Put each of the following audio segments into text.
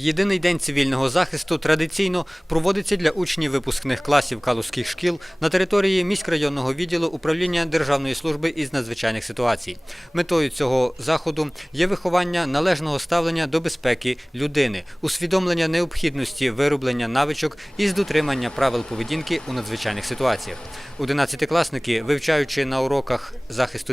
Єдиний день цивільного захисту традиційно проводиться для учнів випускних класів калузьких шкіл на території міськрайонного відділу управління Державної служби із надзвичайних ситуацій. Метою цього заходу є виховання належного ставлення до безпеки людини, усвідомлення необхідності вироблення навичок із дотримання правил поведінки у надзвичайних ситуаціях. Одинадцятикласники, вивчаючи на уроках захисту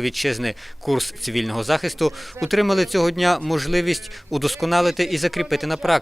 вітчизни курс цивільного захисту, отримали цього дня можливість удосконалити і закріпити на практиці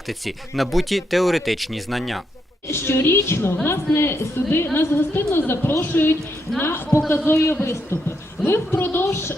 набуті теоретичні знання. Щорічно, власне, сюди нас гостинно запрошують на показові виступи. Ви впродовж е,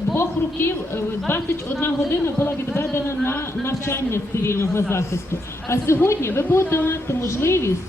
двох років е, 21 година була відведена на навчання цивільного захисту. А сьогодні ви будете мати можливість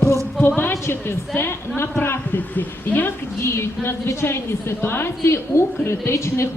по- побачити все на практиці, як діють надзвичайні ситуації у критичних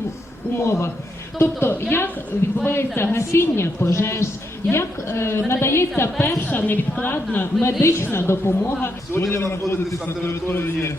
умовах. Тобто, як відбувається гасіння пожеж, як е, надається перша невідкладна медична допомога. Сьогодні ви знаходитесь на території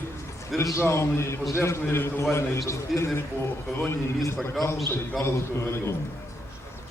державної пожежної рятувальної частини по охороні міста Калуша і Калуського району.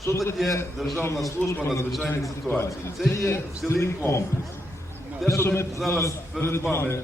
Що таке Державна служба надзвичайних ситуацій? Це є цілий комплекс. Те, що ми зараз перед вами е,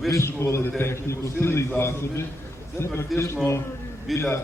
вишукували техніку, сили і засоби, це практично біля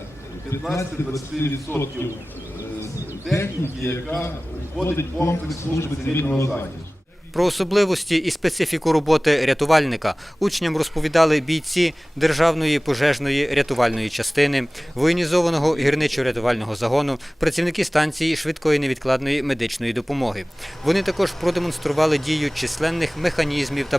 15-20% е, техніки, яка входить в комплекс служби цивільного захисту. Про особливості і специфіку роботи рятувальника учням розповідали бійці Державної пожежної рятувальної частини, воєнізованого гірничо-рятувального загону, працівники станції швидкої невідкладної медичної допомоги. Вони також продемонстрували дію численних механізмів та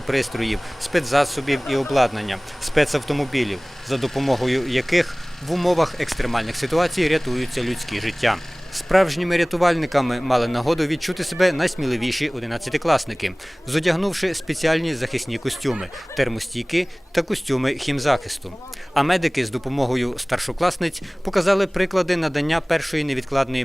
пристроїв, спецзасобів і обладнання, спецавтомобілів, за допомогою яких в умовах екстремальних ситуацій рятуються людські життя. Справжніми рятувальниками мали нагоду відчути себе найсміливіші одинадцятикласники, зодягнувши спеціальні захисні костюми, термостійки та костюми хімзахисту. А медики з допомогою старшокласниць показали приклади надання першої невідкладної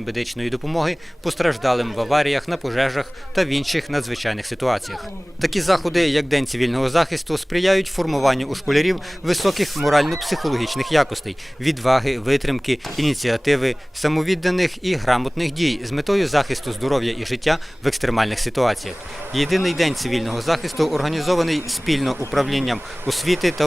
медичної допомоги постраждалим в аваріях, на пожежах та в інших надзвичайних ситуаціях. Такі заходи, як День цивільного захисту, сприяють формуванню у школярів високих морально-психологічних якостей, відваги, витримки, ініціативи, самовідданих і грамотних дій з метою захисту здоров'я і життя в екстремальних ситуаціях. Єдиний день цивільного захисту організований спільно управлінням освіти та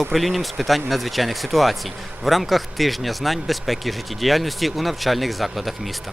управлінням з питань надзвичайних ситуацій в рамках тижня знань безпеки життєдіяльності у навчальних закладах міста.